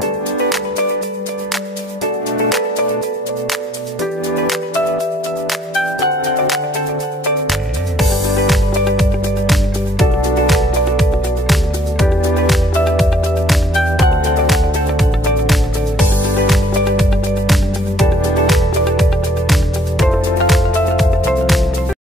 Bye.